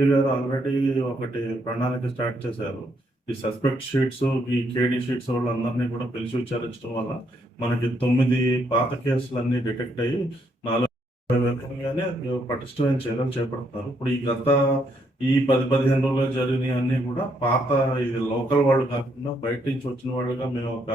వీళ్ళు ఆల్రెడీ ఒకటి ప్రణాళిక స్టార్ట్ చేశారు. ఈ సస్పెక్ట్ షీట్స్ ఈ కేడీ షీట్స్ వాళ్ళందరినీ కూడా పిలిచి విచారించడం వల్ల మనకి తొమ్మిది పాత కేసులన్నీ డిటెక్ట్ అయ్యి నాలుగు పటిష్టమైన చర్యలు చేపడుతున్నారు. ఇప్పుడు ఈ గత ఈ పది పదిహేను రోజులు జరిగినవి అన్ని కూడా పాత ఇది లోకల్ వాళ్ళు కాకుండా బయట నుంచి వచ్చిన వాళ్ళుగా మేము ఒక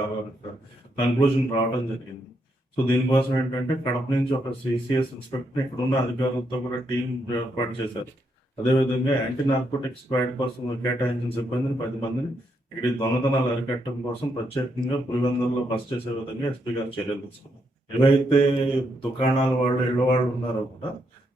కన్క్లూజన్ రావడం జరిగింది. సో దీనికోసం ఏంటంటే కడప నుంచి ఒక సిసిఎస్ ఇన్స్పెక్టర్ ఇక్కడ ఉన్న అధికారులతో కూడా టీం ఏర్పాటు చేశారు. అదేవిధంగా యాంటీ నార్కోటిక్ స్క్వాడ్ కోసం కేటాయించిన సిబ్బందిని పది మందిని ఇక్కడ దొంగతనాలు అరికట్టడం కోసం ప్రత్యేకంగా పులివెందుల్లో బస్ చేసే విధంగా ఎస్పీ గారు చర్యలు తీసుకున్నారు. ఏవైతే దుకాణాల వాళ్ళు ఇళ్ళ వాళ్ళు ఉన్నారో కూడా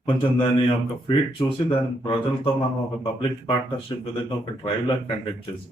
కొంచెం దాని యొక్క ఫీడ్ చూసి దాని ప్రజలతో మనం ఒక పబ్లిక్ పార్ట్నర్షిప్ విధంగా ఒక డ్రైవ్ లాగా కండక్ట్ చేసి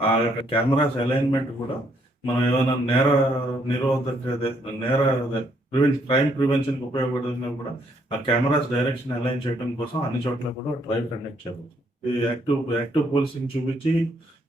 ఆ యొక్క కెమెరాస్ అలైన్మెంట్ కూడా మనం ఏదైనా నేర నిరోధక నేర ప్రివెన్ క్రైమ్ ప్రివెన్షన్కి ఉపయోగపడుతున్నా కూడా ఆ కెమెరాస్ డైరెక్షన్ అలైన్ చేయడం కోసం అన్ని చోట్ల కూడా డ్రైవ్ కండక్ట్ చేయవచ్చు ఈ యాక్టివ్ యాక్టివ్ పోలీసింగ్ చూపించి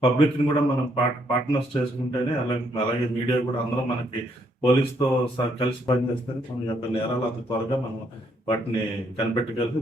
పబ్లిక్ని కూడా మనం పార్ట్ పార్ట్నర్స్ చేసుకుంటేనే అలాగే అలాగే మీడియా కూడా అందరూ మనకి పోలీస్తో స- కలిసి పనిచేస్తేనే మన యొక్క నేరాలు అంత త్వరగా మనం వాటిని కనిపెట్టగలిగి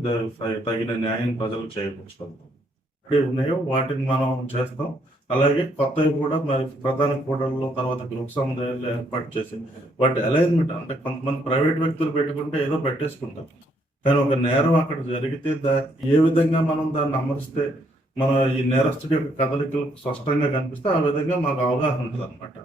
తగిన న్యాయం ప్రజలకు చేకూర్చగలుగుతాం ఉన్నాయో వాటిని మనం చేస్తాం. అలాగే కొత్తవి కూడా మరి ప్రధాన కూడళ్ళలో తర్వాత గృహ సముదాయాల్లో ఏర్పాటు చేసి వాటి అలైన్మెంట్ అంటే కొంతమంది ప్రైవేట్ వ్యక్తులు పెట్టుకుంటే ఏదో పెట్టేసుకుంటారు కానీ ఒక నేరం అక్కడ జరిగితే దా ఏ విధంగా మనం దాన్ని అమరిస్తే మన ఈ నేరస్తుడి యొక్క కదలికలు స్పష్టంగా కనిపిస్తే ఆ విధంగా మాకు అవగాహన ఉంటుంది అనమాట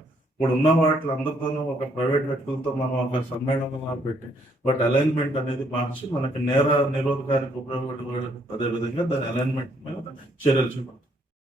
ఇప్పుడు ఉన్న వాటి అందరితోనూ ఒక ప్రైవేట్ వ్యక్తులతో మనం ఒక సమ్మేళనంగా పెట్టి వాటి అలైన్మెంట్ అనేది మార్చి మనకి నేర నిరోధకానికి ఉపయోగపడే అదే విధంగా దాని అలైన్మెంట్ మీద చర్యలు చేపడతాం